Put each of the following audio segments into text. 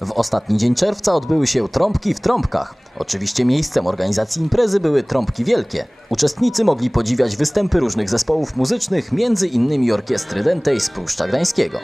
W ostatni dzień czerwca odbyły się trąbki w trąbkach. Oczywiście miejscem organizacji imprezy były trąbki wielkie. Uczestnicy mogli podziwiać występy różnych zespołów muzycznych, między innymi orkiestry Dentej z Pruszcza Gdańskiego.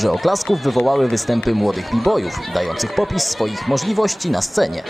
Burze oklasków wywołały występy młodych b-boyów, dających popis swoich możliwości na scenie.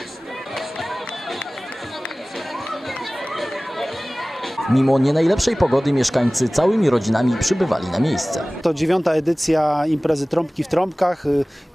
Mimo nie najlepszej pogody mieszkańcy całymi rodzinami przybywali na miejsce. To dziewiąta edycja imprezy Trąbki w Trąbkach.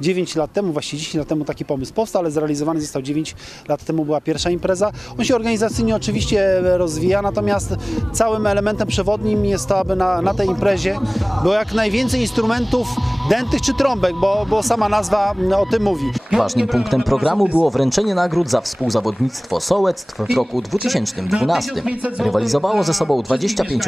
9 lat temu, właściwie 10 lat temu taki pomysł powstał, ale zrealizowany został 9 lat temu była pierwsza impreza. On się organizacyjnie oczywiście rozwija, natomiast całym elementem przewodnim jest to, aby na, na tej imprezie było jak najwięcej instrumentów dętych czy trąbek, bo, bo sama nazwa mm, o tym mówi. Ważnym punktem programu było wręczenie nagród za współzawodnictwo sołectw w roku 2012. Rywalizowało ze sobą 25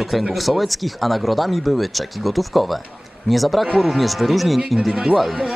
okręgów sołeckich, a nagrodami były czeki gotówkowe. Nie zabrakło również wyróżnień indywidualnych.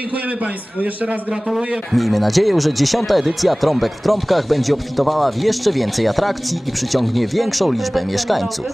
Dziękujemy Państwu. Jeszcze raz gratuluję. Miejmy nadzieję, że dziesiąta edycja Trąbek w Trąbkach będzie obfitowała w jeszcze więcej atrakcji i przyciągnie większą liczbę mieszkańców.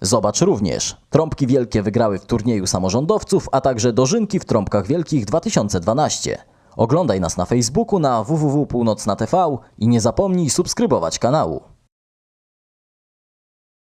Zobacz również. Trąbki Wielkie wygrały w turnieju samorządowców, a także dożynki w Trąbkach Wielkich 2012. Oglądaj nas na Facebooku na www.północna.tv i nie zapomnij subskrybować kanału.